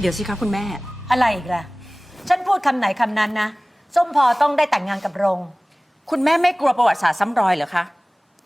เดี๋ยวสิคะคุณแม่ อะไรอีกล่ะ ฉันพูดคำไหนคำนั้นนะ ส้มพอต้องได้แต่งงานกับรง คุณแม่ไม่กลัวประวัติศาสตร์ซ้ำรอยเหรอคะ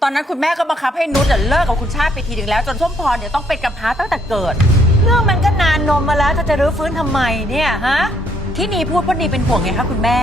ตอนนั้นคุณแม่ก็บังคับให้นุชอะเลิกกับคุณชาติไปทีหนึ่งแล้ว จนส้มพรเนี่ยต้องเป็นกำพร้าตั้งแต่เกิด เรื่องมันก็นานนมมาแล้วเธอจะรื้อฟื้นทำไมเนี่ยฮะ ที่นีพูดเพราะนีเป็นห่วงไงคะคุณแม่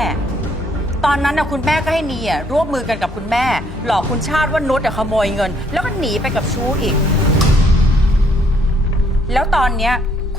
ตอนนั้นนะคุณแม่ก็ให้นีอะร่วมมือกันกับคุณแม่ หลอกคุณชาติว่านุชอะขโมยเงิน แล้วก็หนีไปกับชู้อีก แล้วตอนเนี้ย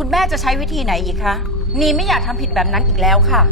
คุณแม่จะใช้วิธีไหนอีกคะนีไม่อยากทำผิดแบบนั้นอีกแล้วค่ะ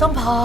ส้มพอ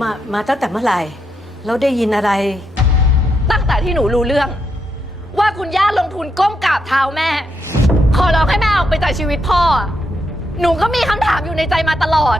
มา มาตั้งแต่เมื่อไหร่เราได้ยินอะไร ตั้งแต่ที่หนูรู้เรื่อง ว่าคุณย่าลงทุนก้มกราบเท้าแม่ ขอร้องให้แม่ออกไปจากชีวิตพ่อ หนูก็มีคำถามอยู่ในใจมาตลอด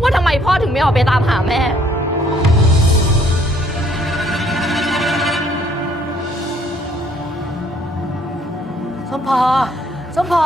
ว่าทำไมพ่อถึงไม่ออกไปตามหาแม่ส้มพอส้มพอ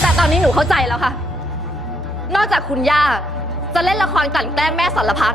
แต่ตอนนี้หนูเข้าใจแล้วค่ะ นอกจากคุณย่า จะเล่นละครกลั่นแกล้งแม่สารพัด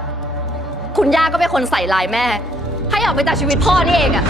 คุณย่าก็เป็นคนใส่ลายแม่ ให้ออกไปจากชีวิตพ่อนี่เองอะ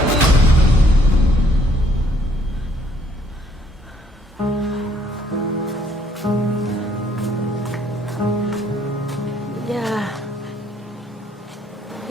อย่า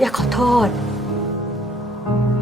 อย่าขอโทษ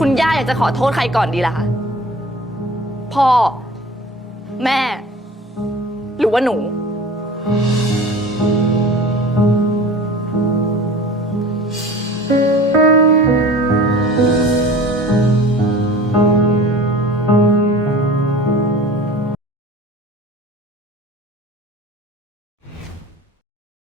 คุณย่าอยากจะขอโทษใครก่อนดีล่ะคะพ่อ แม่ หรือว่าหนูข